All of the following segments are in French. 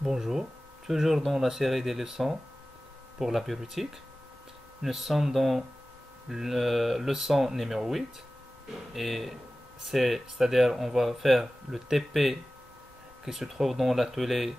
Bonjour, toujours dans la série des leçons pour la bureautique. Nous sommes dans le leçon numéro 8 et c'est c'est-à-dire on va faire le TP qui se trouve dans l'atelier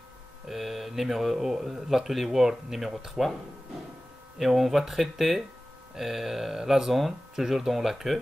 euh, numéro euh, l'atelier Word numéro 3 et on va traiter euh, la zone toujours dans l'accueil.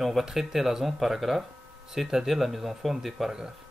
Et on va traiter la zone paragraphe c'est-à-dire la mise en forme des paragraphes.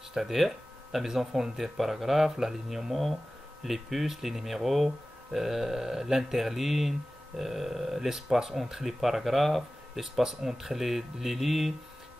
C'est-à-dire la mise en forme des paragraphes, l'alignement, les puces, les numéros, euh, l'interligne, euh, l'espace entre les paragraphes, l'espace entre les, lignes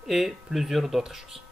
et plusieurs d'autres choses.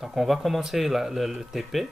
Donc on va commencer le, TP.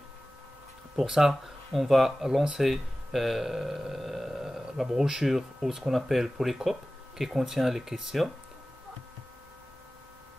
Pour ça, on va lancer euh, la brochure ou ce qu'on appelle polycope qui contient les questions.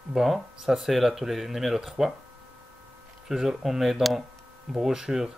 Bon, ça c'est l'atelier numéro 3. Toujours, on est dans brochure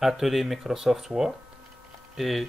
atelier Microsoft Word et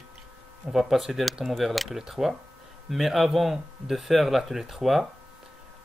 on va passer directement vers l'atelier 3. Mais avant de faire l'atelier 3,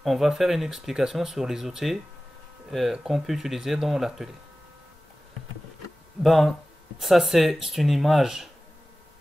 on va faire une explication sur les outils euh, qu'on peut utiliser dans l'atelier. Ben, ça c'est une image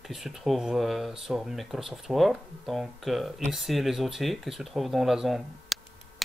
qui se trouve euh, sur Microsoft Word. Donc euh, ici les outils qui se trouvent dans la zone,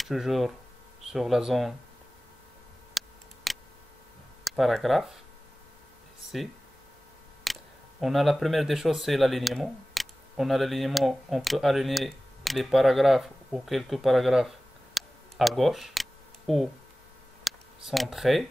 toujours sur la zone paragraphe. Ici. On a la première des choses, c'est l'alignement. On a l'alignement, on peut aligner les paragraphes ou quelques paragraphes à gauche ou centré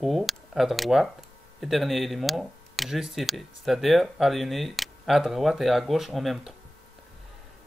ou à droite. Et dernier élément, justifié, c'est-à-dire aligner à droite et à gauche en même temps.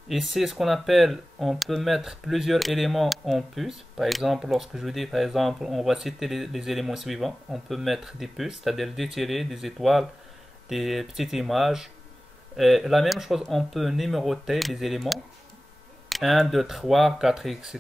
Ici, ce qu'on appelle, on peut mettre plusieurs éléments en puce. Par exemple, lorsque je dis, par exemple, on va citer les, éléments suivants. On peut mettre des puces, c'est-à-dire des tirés, des étoiles, des petites images. la même chose, on peut numéroter les éléments. 1, 2, 3, 4, etc.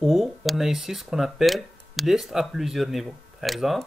Ou on a ici ce qu'on appelle liste à plusieurs niveaux. Par exemple,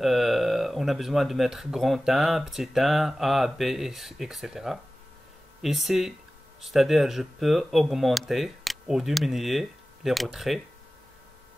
euh, on a besoin de mettre grand 1, petit 1, A, B, etc. Ici, c'est-à-dire je peux augmenter ou diminuer les retraits,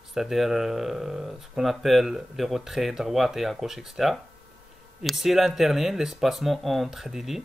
c'est-à-dire euh, ce qu'on appelle les retraits droite et à gauche, etc. Ici, l'interligne, l'espacement entre les lignes.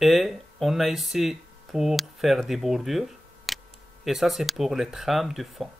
Et on a ici pour faire des bordures. Et ça, c'est pour les trames du fond.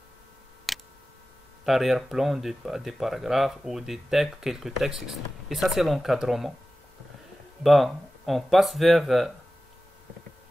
L'arrière-plan des, des, paragraphes ou des textes, quelques textes. Et ça, c'est l'encadrement. Bon, on passe vers, euh,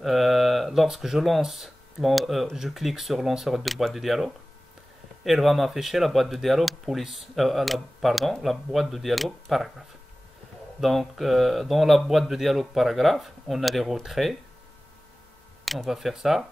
euh, lorsque je lance, euh, je clique sur lanceur de boîte de dialogue, elle va m'afficher la boîte de dialogue police, pardon, la boîte de dialogue paragraphe. Donc, dans la boîte de dialogue paragraphe, on a les retraits. On va faire ça,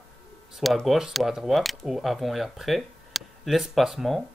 soit à gauche, soit à droite, ou avant et après. L'espacement,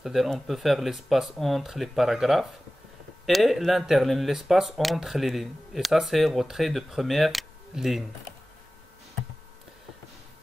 c'est-à-dire on peut faire l'espace entre les paragraphes et l'interligne, l'espace entre les lignes. Et ça, c'est retrait de première ligne.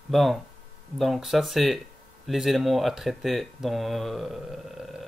Bon, donc ça, c'est les éléments à traiter dans euh,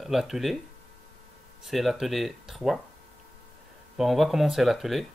l'atelier. C'est l'atelier 3. Bon, on va commencer l'atelier.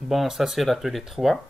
Bon, ça, c'est l'atelier 3.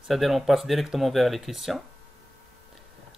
C'est-à-dire, on passe directement vers les questions.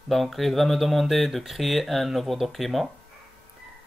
Donc, il va me demander de créer un nouveau document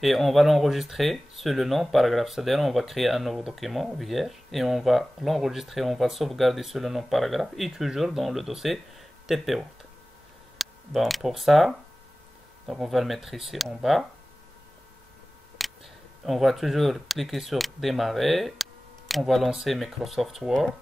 et on va l'enregistrer sur le nom paragraphe. C'est-à-dire, on va créer un nouveau document vierge et on va l'enregistrer, on va sauvegarder sur le nom paragraphe et toujours dans le dossier TP Bon, pour ça, donc on va le mettre ici en bas. On va toujours cliquer sur démarrer. On va lancer Microsoft Word.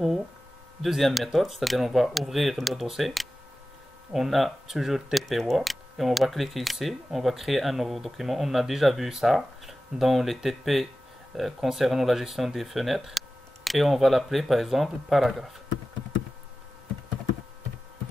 Ou deuxième méthode, c'est-à-dire on va ouvrir le dossier. On a toujours TP Word on va cliquer ici, on va créer un nouveau document. On a déjà vu ça dans les TP euh, concernant la gestion des fenêtres et on va l'appeler par exemple paragraphe.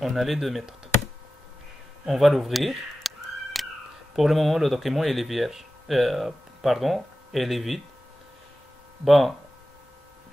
On a les deux méthodes. On va l'ouvrir. Pour le moment, le document est vierge. Euh, pardon, il est vide. Bon,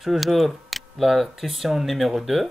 toujours la question numéro 2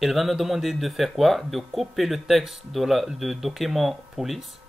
il va nous demander de faire quoi? De couper le texte de document police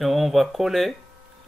et on va coller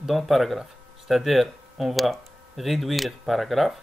dans paragraphe. C'est-à-dire, on va réduire paragraphe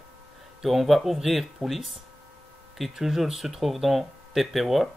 et on va ouvrir police qui toujours se trouve dans TP Word.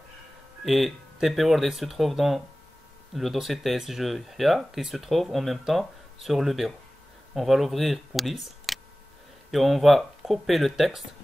Et TP Word, il se trouve dans le dossier TSG qui se trouve en même temps sur le bureau. On va l'ouvrir police et on va couper le texte,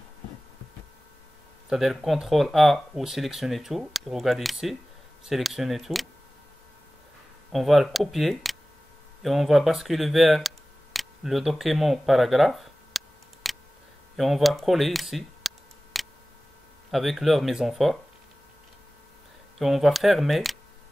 c'est-à-dire CTRL A ou sélectionner tout. Regardez ici, sélectionner tout. On va le copier et on va basculer vers le document paragraphe et on va coller ici avec leur mise en forme et on va fermer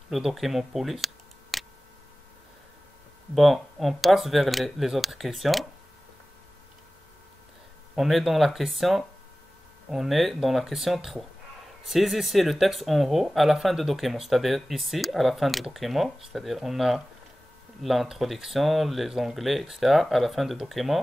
le document police. Bon, on passe vers les, autres questions. On est dans la question, on est dans la question 3. Saisissez le texte en haut à la fin du document, c'est-à-dire ici à la fin du document, c'est-à-dire on a l'introduction, les onglets, etc. à la fin du document.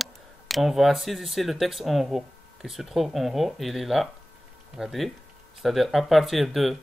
On va saisir le texte en haut, qui se trouve en haut, il est là. Regardez, c'est-à-dire à partir de,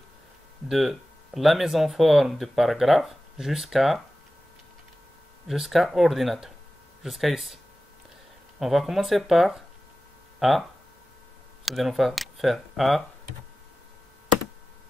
de la mise en forme du paragraphe jusqu'à jusqu'à ordinateur, jusqu'à ici. On va commencer par A, on va faire A,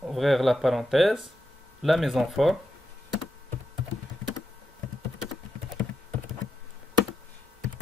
ouvrir la parenthèse, la mise en forme,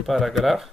paragraphe,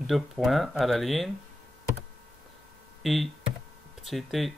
deux points à la ligne, I, petit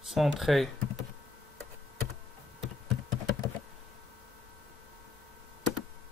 centré,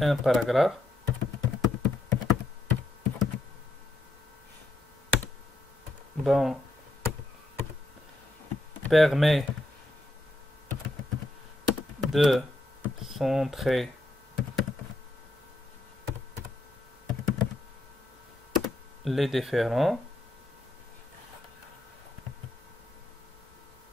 un paragraphe, bon, permet de centrer les différents.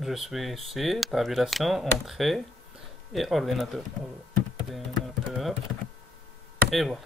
Je suis ici, tabulation, entrée et ordinateur. Et voilà.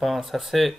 Bon, ça c'est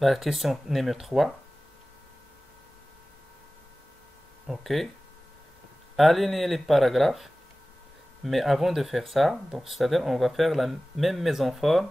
la question numéro 3. OK. Aligner les paragraphes mais avant de faire ça, donc c'est-à-dire on va faire la même mise en forme,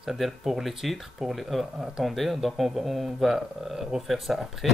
c'est-à-dire pour les titres, pour les... Euh, attendez, donc on va, on va euh, refaire ça après.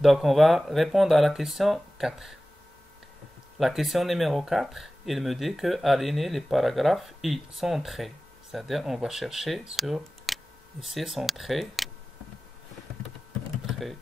Donc on va répondre à la question 4. La question numéro 4, il me dit que aligner les paragraphes I centrés. C'est-à-dire on va chercher sur ici centré. Centré.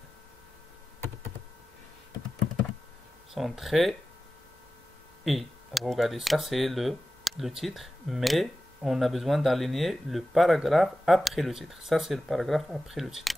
Centré et regardez, ça c'est le, le titre, mais on a besoin d'aligner le paragraphe après le titre. Ça c'est le paragraphe après le titre.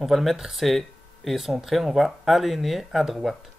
On va le mettre, c'est et centré, on va aligner à droite.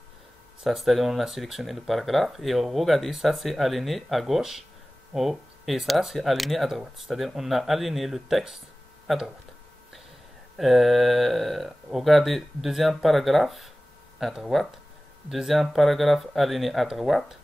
Ça, c'est-à-dire on a sélectionné le paragraphe et regardez, ça c'est aligné à gauche et ça c'est aligné à droite. C'est-à-dire on a aligné le texte à droite. Euh, regardez, deuxième paragraphe à droite. Deuxième paragraphe aligné à droite.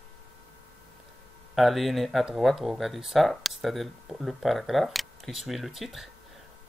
Aligné à droite, regardez ça, c'est-à-dire le paragraphe qui suit le titre.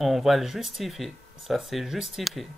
On va le justifier. Ça, c'est justifié.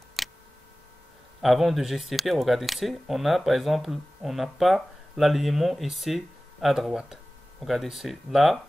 Avant de justifier, regardez ici, on a par exemple, on n'a pas l'alignement ici à droite. Regardez ici, là,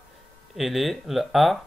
il est le A,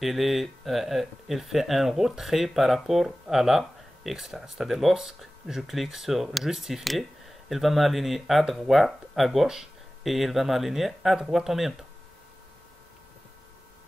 il, est, euh, il fait un retrait par rapport à la, etc. C'est-à-dire lorsque je clique sur justifier, il va m'aligner à droite, à gauche, et il va m'aligner à droite en même temps.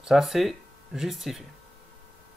Ça, c'est justifié.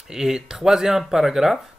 Et troisième paragraphe,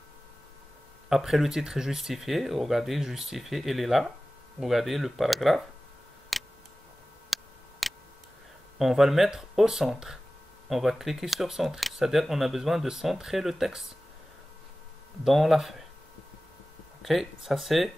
après le titre justifié, regardez, justifié, il est là. Regardez le paragraphe. On va le mettre au centre. On va cliquer sur centre. C'est-à-dire on a besoin de centrer le texte dans la feuille. Ok, ça c'est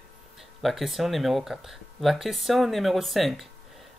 la question numéro 4. La question numéro 5.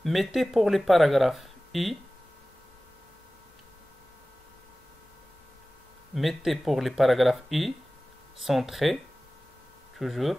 Mettez pour les paragraphes I. Mettez pour les paragraphes I centré. Toujours.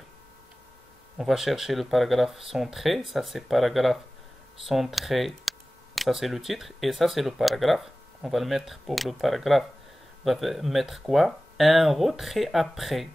On va chercher le paragraphe centré. Ça c'est paragraphe centré. Ça c'est le titre. Et ça c'est le paragraphe. On va le mettre pour le paragraphe. On va mettre quoi? Un retrait après.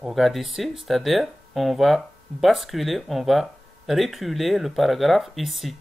Regarde ici, c'est-à-dire on va basculer, on va reculer le paragraphe ici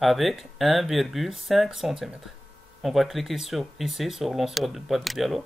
avec 1,5 cm. On va cliquer sur ici sur lanceur de boîte de dialogue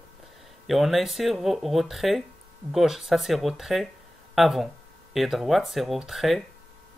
et on a ici retrait gauche. Ça c'est retrait avant et droite c'est retrait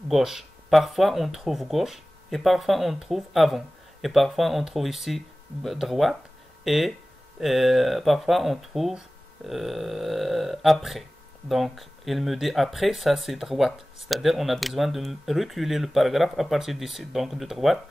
gauche. Parfois on trouve gauche et parfois on trouve avant et parfois on trouve ici droite et euh, parfois on trouve euh, après. Donc, il me dit après, ça c'est droite. C'est-à-dire, on a besoin de reculer le paragraphe à partir d'ici. Donc, de droite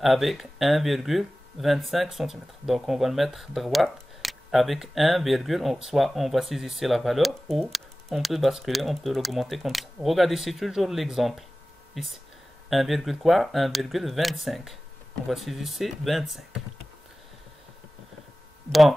avec 1,25 cm. Donc, on va le mettre droite avec 1, soit on va saisir la valeur ou on peut basculer, on peut l'augmenter comme ça. Regardez ici toujours l'exemple. Ici, 1, quoi? 1,25. On va saisir 25. Bon,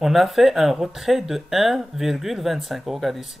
on a fait un retrait de 1,25. Regardez ici.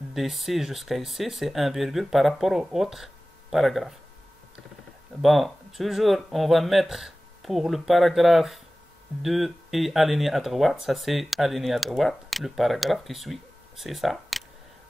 D'ici jusqu'à ici, c'est 1, par rapport au autre paragraphe. Bon, toujours, on va mettre pour le paragraphe 2 et aligné à droite. Ça, c'est aligné à droite. Le paragraphe qui suit, c'est ça.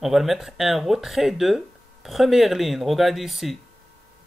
On va mettre un retrait de première ligne. Regardez ici.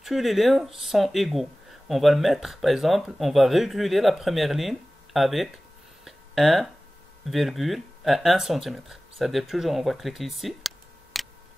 Tous les lignes sont égaux. On va le mettre, par exemple, on va réguler la première ligne avec 1, à 1 cm. C'est-à-dire toujours, on va cliquer ici.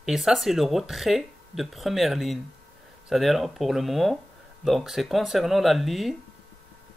Et ça, c'est le retrait de première ligne. C'est-à-dire, pour le moment, donc c'est concernant la ligne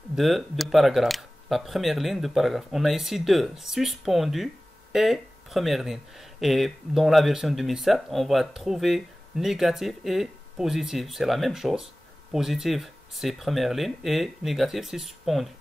de, paragraphe. La première ligne de paragraphe. On a ici deux, suspendu et première ligne. Et dans la version 2007, on va trouver négatif et positif. C'est la même chose. Positif, c'est première ligne et négatif, c'est suspendu.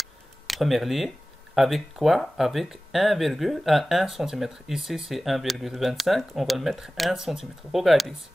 Première ligne, avec quoi? Avec 1, à 1 cm. Ici, c'est 1,25. On va le mettre 1 cm. Regardez ici.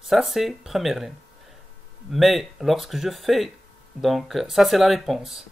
Ça, c'est première ligne. Mais lorsque je fais, donc, ça, c'est la réponse.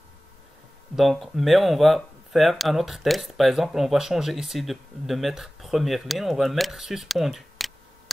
Donc, mais on va faire un autre test. Par exemple, on va changer ici de, mettre première ligne. On va le mettre suspendu.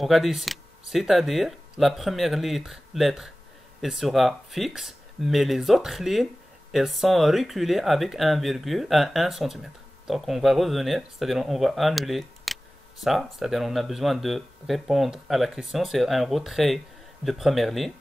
Regardez ici. C'est-à-dire, la première lettre, elle sera fixe, mais les autres lignes, elles sont reculées avec 1, à 1 cm. Donc on va revenir, c'est-à-dire on va annuler ça, c'est-à-dire on a besoin de répondre à la question, c'est un retrait de première ligne.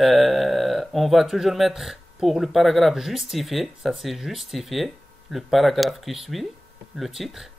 Euh, on va toujours mettre pour le paragraphe justifié, ça c'est justifié, le paragraphe qui suit, le titre.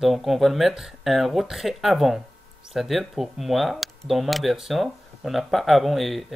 Donc on va mettre un retrait avant, c'est-à-dire pour moi, dans ma version, on n'a pas avant et,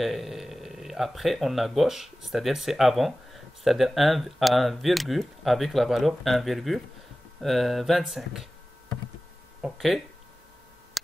après, on a gauche, c'est-à-dire c'est avant, c'est-à-dire 1, 1, virgule avec la valeur 1,25. Euh, ok?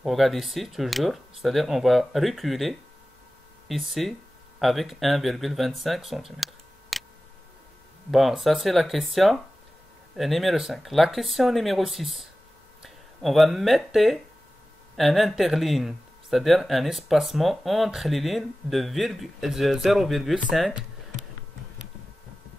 Regarde ici, toujours, c'est-à-dire on va reculer ici avec 1,25 cm. Bon, ça c'est la question numéro 5. La question numéro 6. On va mettre un interligne c'est-à-dire un espacement entre les lignes de 0,5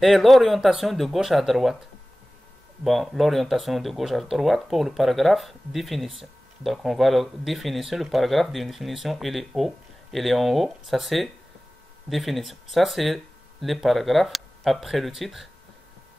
et l'orientation de gauche à droite. Bon, l'orientation de gauche à droite pour le paragraphe définition. Donc, on va définir le paragraphe définition, il est haut, il est en haut, ça c'est définition. Ça c'est les paragraphes après le titre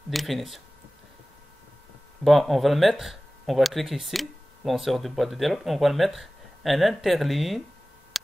définition. Bon, on va le mettre, on va cliquer ici, lanceur de boîte de dialogue, on va le mettre un interligne,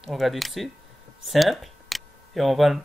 regarde ici, simple, et on va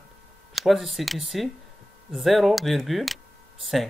choisir ici 0,5.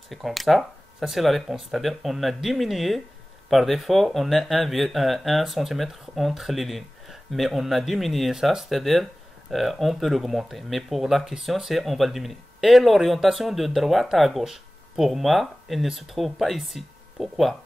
C'est comme ça. Ça, c'est la réponse. C'est-à-dire, on a diminué, par défaut, on a 1, cm entre les lignes. Mais on a diminué ça, c'est-à-dire, euh, on peut l'augmenter. Mais pour la question, c'est on va le diminuer. Et l'orientation de droite à gauche. Pour moi, elle ne se trouve pas ici. Pourquoi?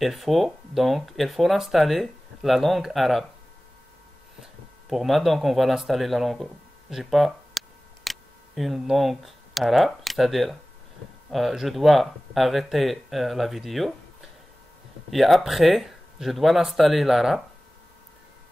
Il faut donc, il faut l'installer la langue arabe. Pour moi, donc, on va l'installer la langue. J'ai pas une langue arabe, c'est-à-dire, euh, je dois arrêter euh, la vidéo. Et après, je dois l'installer l'arabe.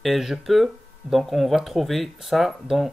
Et je peux, donc, on va trouver ça dans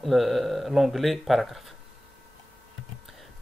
l'onglet paragraphe.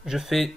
Je fais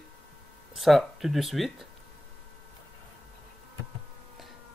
ça tout de suite.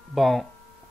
Bon,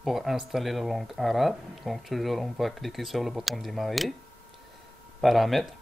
pour installer la langue arabe. Donc toujours on va cliquer sur le bouton démarrer. Paramètres.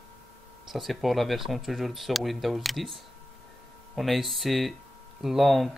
Ça c'est pour la version toujours sur Windows 10. On a ici langue,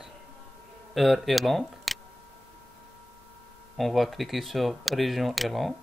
heure et langue. On va cliquer sur région et langue.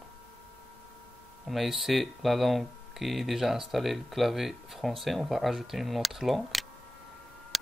On a ici la langue qui est déjà installée, le clavier français. On va ajouter une autre langue.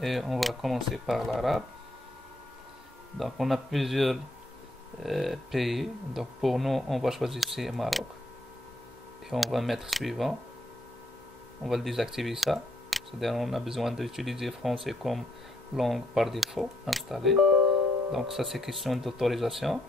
Et on va commencer par l'arabe. Donc on a plusieurs euh, pays. Donc pour nous, on va choisir ici Maroc. Et on va mettre suivant. On va désactiver ça. C'est-à-dire on a besoin d'utiliser français comme langue par défaut installée. Donc ça c'est question d'autorisation.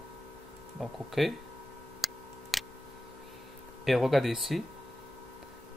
Donc OK. Et regardez ici.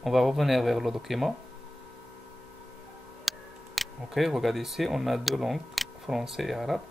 On va revenir vers le document. Ok, regardez ici, on a deux langues, français et arabe.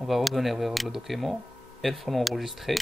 On va revenir vers le document. Il faut l'enregistrer.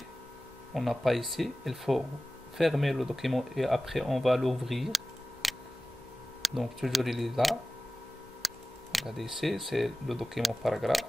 On n'a pas ici. Il faut fermer le document et après on va l'ouvrir. Donc toujours il est là. Regardez ici, c'est le document paragraphe.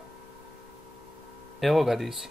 Et regardez ici.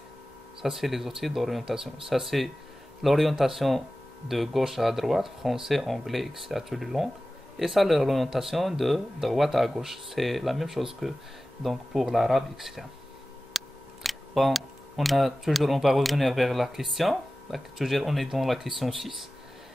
Ça c'est les outils d'orientation. Ça c'est l'orientation de gauche à droite, français, anglais, etc. Toutes les langues. Et ça l'orientation de droite à gauche. C'est la même chose que donc pour l'arabe, etc. Bon, on a toujours, on va revenir vers la question. Toujours, on est dans la question 6.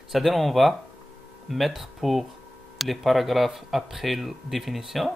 C'est-à-dire, on va mettre pour les paragraphes après définition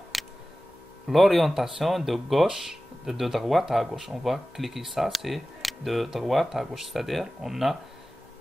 l'orientation de gauche, de, droite à gauche. On va cliquer ça, c'est de droite à gauche. C'est-à-dire, on a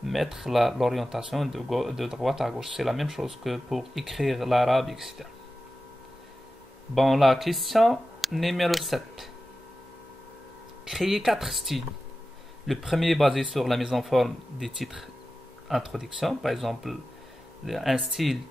mettre l'orientation de, de droite à gauche. C'est la même chose que pour écrire l'arabe, etc. Bon, la question numéro 7. Créer quatre styles. Le premier basé sur la mise en forme des titres introduction. Par exemple, un style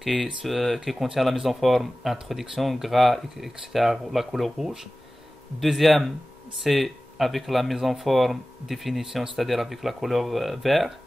qui, qui contient la mise en forme introduction, gras, etc., la couleur rouge. Deuxième, c'est avec la mise en forme définition, c'est-à-dire avec la couleur euh, vert.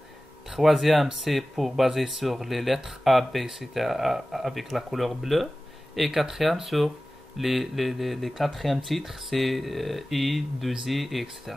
Troisième, c'est pour baser sur les lettres A, B, c'est-à-dire avec la couleur bleue. Et quatrième, sur les, les, les, quatrièmes titres, c'est euh, I, 2I, etc.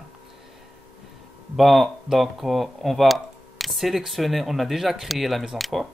Bon, donc euh, on va sélectionner, on a déjà créé la mise en forme.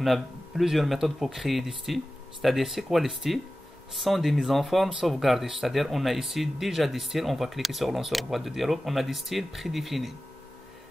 On a plusieurs méthodes pour créer des styles. C'est-à-dire, c'est quoi les styles? Sont des mises en forme sauvegardées. C'est-à-dire, on a ici déjà des styles. On va cliquer sur lanceur boîte de dialogue. On a des styles prédéfinis.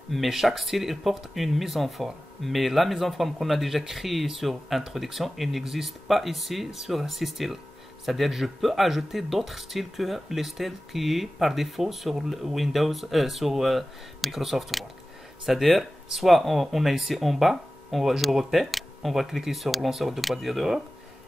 Mais chaque style, il porte une mise en forme. Mais la mise en forme qu'on a déjà créée sur introduction, il n'existe pas ici sur ces styles. C'est-à-dire, je peux ajouter d'autres styles que les styles qui est par défaut sur Windows, euh, sur euh, Microsoft Word. C'est-à-dire, soit on, a ici en bas, on je répète, on va cliquer sur lanceur de boîte de dialogue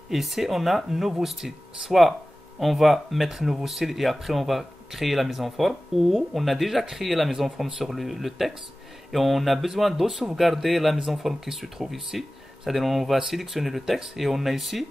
Ici, on a nouveau style. Soit on va mettre nouveau style et après on va créer la mise en forme, ou on a déjà créé la mise en forme sur le, texte et on a besoin de sauvegarder la mise en forme qui se trouve ici. C'est-à-dire on va sélectionner le texte et on a ici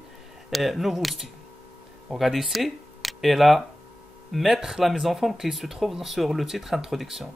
euh, nouveau style. Regardez ici, et là, mettre la mise en forme qui se trouve sur le titre introduction.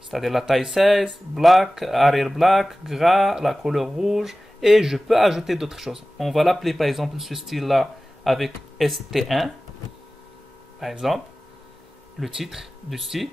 C'est-à-dire la taille 16, black, arrière black, gras, la couleur rouge, et je peux ajouter d'autres choses. On va l'appeler par exemple ce style-là avec ST1, par exemple, le titre du style.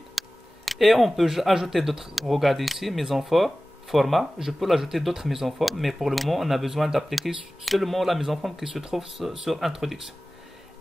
Et on peut ajouter d'autres, regardez ici, mise en forme, format, je peux l'ajouter d'autres mises en forme, mais pour le moment, on a besoin d'appliquer seulement la mise en forme qui se trouve sur, introduction.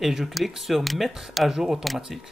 Et je clique sur mettre à jour automatique.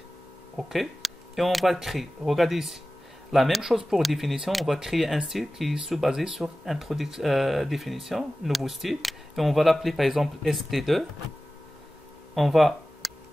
OK? Et on va créer. Regardez ici. La même chose pour définition, on va créer un style qui se base sur euh, définition, nouveau style, et on va l'appeler par exemple ST2. On va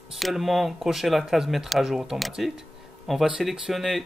seulement cocher la case mettre à jour automatique. On va sélectionner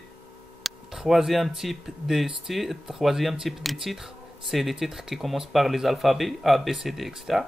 troisième type de style, troisième type de titres, c'est les titres qui commencent par les alphabets A, B, C, D, etc.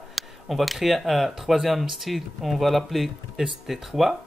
On va créer un troisième style, on va l'appeler ST3.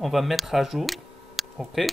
On va mettre à jour, ok.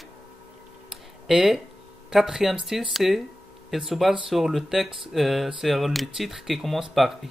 Et quatrième style, c'est il se base sur le texte, euh, sur le titre qui commence par I.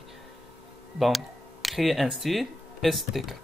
Donc, créer un style ST4.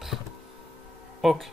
Ok.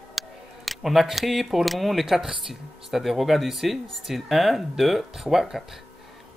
On a créé pour le moment les quatre styles. C'est-à-dire, regarde ici, style 1, 2, 3, 4.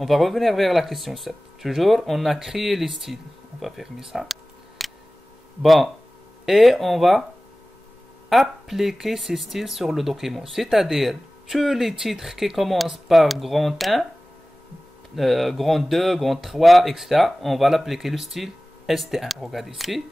On va revenir vers la question 7. Toujours, on a créé les styles. On va fermer ça. Bon. Et on va appliquer ces styles sur le document. C'est-à-dire, tous les titres qui commencent par grand 1, euh, grand 2, grand 3, etc., on va l'appliquer le style ST1. Regardez ici.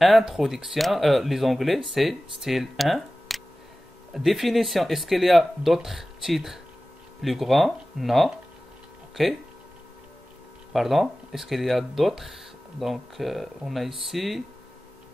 Introduction, euh, les onglets, c'est style 1. Définition, est-ce qu'il y a d'autres titres plus grands? Non. OK. pardon, est-ce qu'il y a d'autres? Donc, euh, on a ici,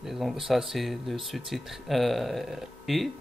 les ça c'est le sous-titre euh, I.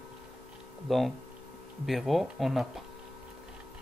Donc, bureau, on n'a pas.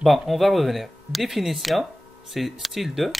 Bon, on va revenir. Définition, c'est style 2.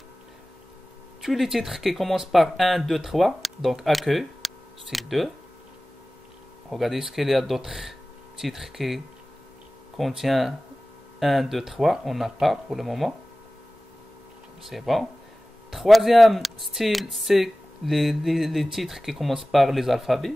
Tous les titres qui commencent par 1, 2, 3, donc accueil, style 2. Regardez, est-ce qu'il y a d'autres titres qui contiennent 1, 2, 3 On n'a pas pour le moment. C'est bon. Troisième style, c'est les, titres qui commencent par les alphabets.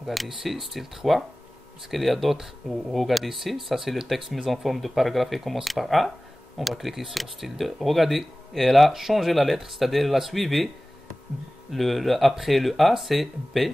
Regardez ici, style 3. Est-ce qu'il y a d'autres Regardez ici, ça c'est le texte mis en forme de paragraphe et commence par A. On va cliquer sur style 2. Regardez, elle a changé la lettre, c'est-à-dire elle a suivi après le A, c'est B.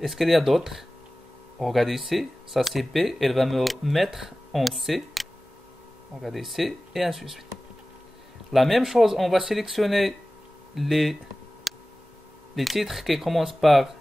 Est-ce qu'il y a d'autres? Regardez ici, ça c'est B, elle va me mettre en C. Regardez ici, et ainsi de suite. La même chose, on va sélectionner les, les titres qui commencent par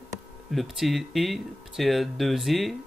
le petit i, petit 2i.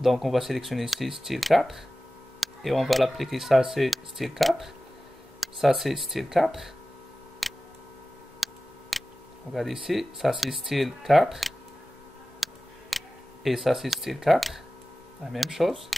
Donc on va sélectionner ici style 4. Et on va l'appliquer, ça c'est style 4. Ça c'est style 4. Regardez ici, ça c'est style 4. Et ça c'est style 4. La même chose.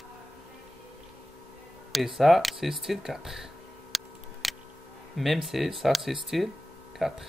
Et ça c'est style 4 même si ça c'est style 4.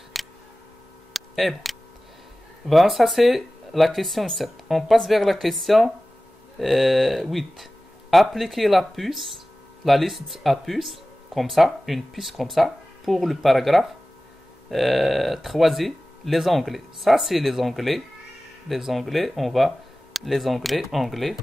Et bon. ça c'est la question 7. On passe vers la question 8. Euh, Appliquer la puce, la liste à puce, comme ça, une puce comme ça, pour le paragraphe euh, les onglets. Ça c'est les onglets. Les onglets, on va les onglets, onglets,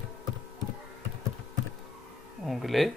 onglets,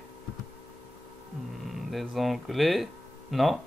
hmm, les onglets. Non,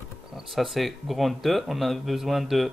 ça c'est grand 2. On a besoin de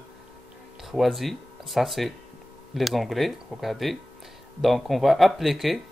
3i. Ça c'est les onglets. Regardez. Donc on va appliquer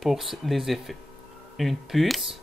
pour les effets. Une puce.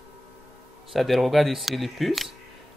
C'est-à-dire, regarde ici les puces.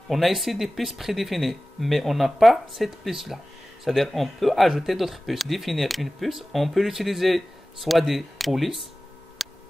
On a ici des puces prédéfinies, mais on n'a pas cette puce-là. C'est-à-dire, on peut ajouter d'autres puces. Définir une puce, on peut l'utiliser soit des polices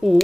ou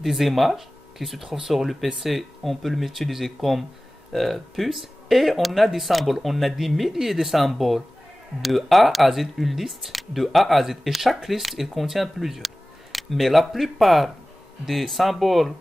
des images qui se trouve sur le PC, on peut l'utiliser comme euh, puce. Et on a des symboles, on a des milliers de symboles de A à Z, une liste de A à Z. Et chaque liste, il contient plusieurs. Mais la plupart des symboles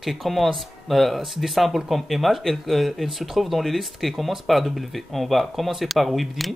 qui commencent, euh, des symboles comme image, ils, euh, se trouvent dans les listes qui commencent par W. On va commencer par Webdin.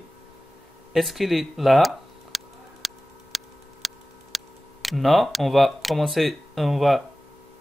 Est-ce qu'il est là? Non, on va commencer, on va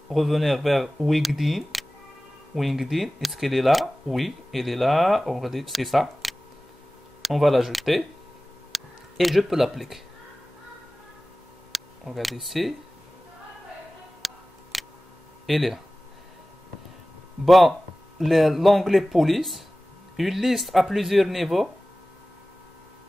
revenir vers Wingdin. Wingdin, est-ce qu'elle est là? Oui, elle est là. On va dire, c'est ça. On va l'ajouter. Et je peux l'appliquer. Regardez ici. Elle est là. Bon, l'onglet police, une liste à plusieurs niveaux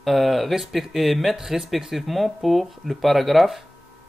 euh, et mettre respectivement pour le paragraphe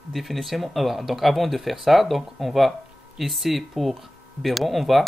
définition. Donc avant de faire ça, donc on va ici pour bureau, on va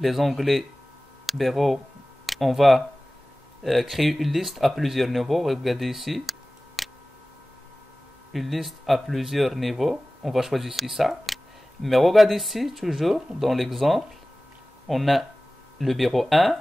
les onglets bureau, on va euh, créer une liste à plusieurs niveaux. Regardez ici. Une liste à plusieurs niveaux. On va choisir ici ça. Mais regardez ici, toujours dans l'exemple, on a le bureau 1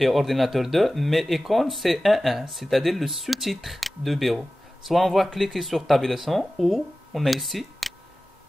et ordinateur 2, mais icône c'est 1.1, c'est-à-dire le sous-titre de bureau. Soit on va cliquer sur tabulation ou on a ici,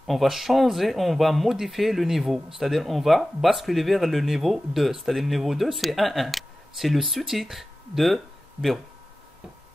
on va changer, on va modifier le niveau. C'est-à-dire on va basculer vers le niveau 2. C'est-à-dire le niveau 2 c'est 1.1. C'est le sous-titre de bureau.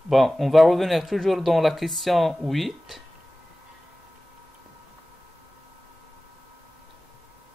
Bon, on va revenir toujours dans la question 8.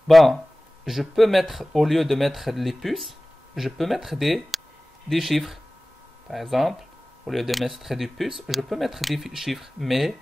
Bon, je peux mettre, au lieu de mettre les puces, je peux mettre des, chiffres. Par exemple, au lieu de mettre des puces, je peux mettre des chiffres, mais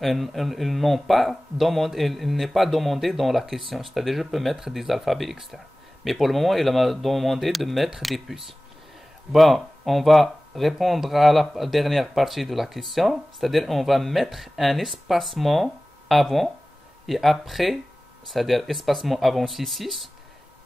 ils, n'ont pas demandé, il n'est pas demandé dans la question. C'est-à-dire, je peux mettre des alphabets externes. Mais pour le moment, il m'a demandé de mettre des puces. Bon, on va répondre à la dernière partie de la question. C'est-à-dire, on va mettre un espacement avant et après, c'est-à-dire espacement avant C6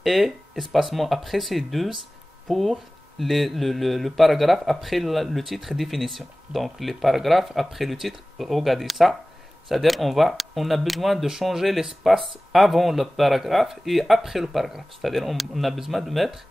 et espacement après C12 pour le, paragraphe après le titre définition. Donc, les paragraphes après le titre, regardez ça. C'est-à-dire on on a besoin de changer l'espace avant le paragraphe et après le paragraphe. C'est-à-dire on, a besoin de mettre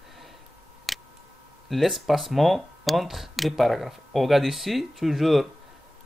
l'espacement entre les paragraphes. Regarde ici, toujours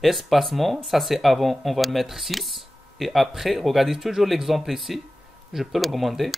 espacement, ça c'est avant, on va le mettre 6. Et après, regardez toujours l'exemple ici, je peux l'augmenter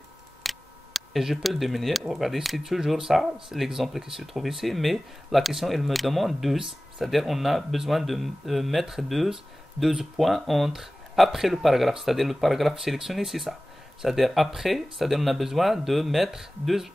et je peux le diminuer. Regardez, c'est toujours ça, c'est l'exemple qui se trouve ici, mais la question, elle me demande 12, c'est-à-dire on a besoin de euh, mettre 12, 12 points entre, après le paragraphe, c'est-à-dire le paragraphe sélectionné, c'est ça. C'est-à-dire après, c'est-à-dire on a besoin de mettre 12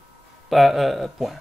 euh, points.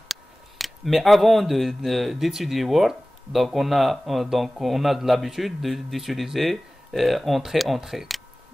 Mais avant d'étudier Word, donc on a, euh, donc on a de l'habitude d'utiliser euh, entrée, entrée.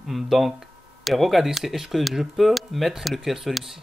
Donc, et regardez est-ce que je peux mettre le curseur ici?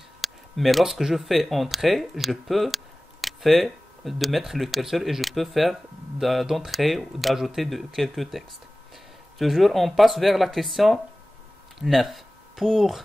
Mais lorsque je fais entrée, je peux faire de mettre le curseur et je peux faire d'entrer ou d'ajouter quelques textes. Toujours, on passe vers la question 9. Pour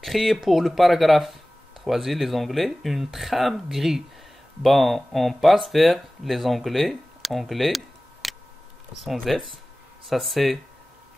créer pour le paragraphe, choisir les onglets, une trame gris. Bon, on passe vers les onglets, onglet sans S. Ça c'est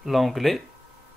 l'onglet.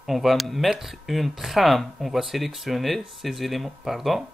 On va mettre une trame. On va sélectionner ces éléments, pardon.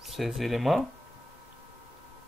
Ces éléments.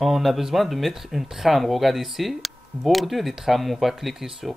On a besoin de mettre une trame. Regarde ici, bordure des trames. On va cliquer sur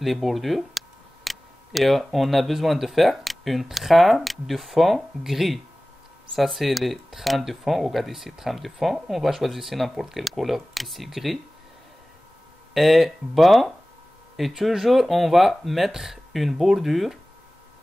les bordures. Et euh, on a besoin de faire une trame de fond gris. Ça, c'est les trames de fond. Regardez ici, trame de fond. On va choisir n'importe quelle couleur, ici gris. Et bon, et toujours, on va mettre une bordure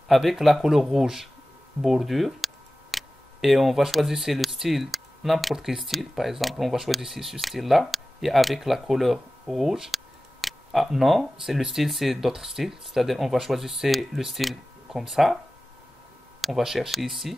avec la couleur rouge. Bordure. Et on va choisir le style, n'importe quel style. Par exemple, on va choisir ce style-là. Et avec la couleur rouge. Ah non, c'est le style, c'est d'autres styles. C'est-à-dire, on va choisir le style comme ça. On va chercher ici.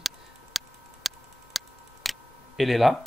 Elle est là.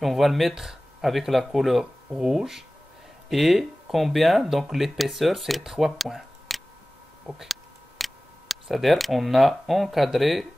Et on va le mettre avec la couleur rouge. Et combien Donc l'épaisseur, c'est 3 points. Ok. C'est-à-dire, on a encadré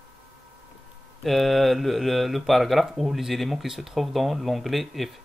euh, le, paragraphe ou les éléments qui se trouvent dans l'onglet Effet.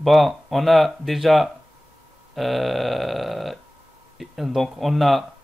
Bon, on a déjà euh, donc on a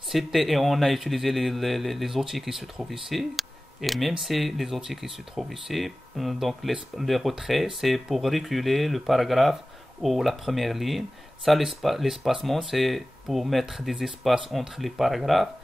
cité et on a utilisé les, outils qui se trouvent ici. Et même si les outils qui se trouvent ici, euh, donc les, retraits, c'est pour reculer le paragraphe ou la première ligne. Ça, l'espacement, c'est pour mettre des espaces entre les paragraphes.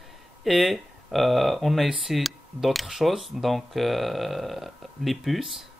Et on a ici d'autres choses, donc les puces,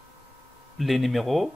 les numéros,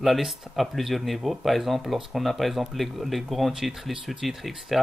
la liste à plusieurs niveaux. Par exemple, lorsqu'on a par exemple les, grands titres, les sous-titres, etc.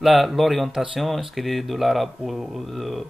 L'orientation, est-ce qu'elle est de l'arabe ou, euh,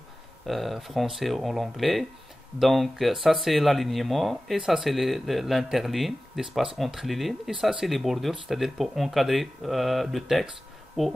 euh, français ou l'anglais. Donc ça c'est l'alignement et ça c'est l'interligne, l'espace entre les lignes et ça c'est les bordures, c'est-à-dire pour encadrer euh, le texte ou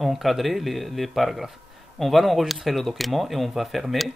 encadrer les, les paragraphes. On va enregistrer le document et on va fermer.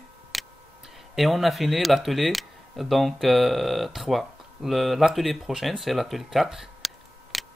Et on a fini l'atelier donc 3 l'atelier prochain, c'est l'atelier 4.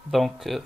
Donc, euh,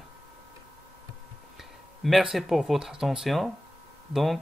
merci pour votre attention. Donc,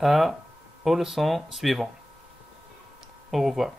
à, aux leçons suivantes. Au revoir.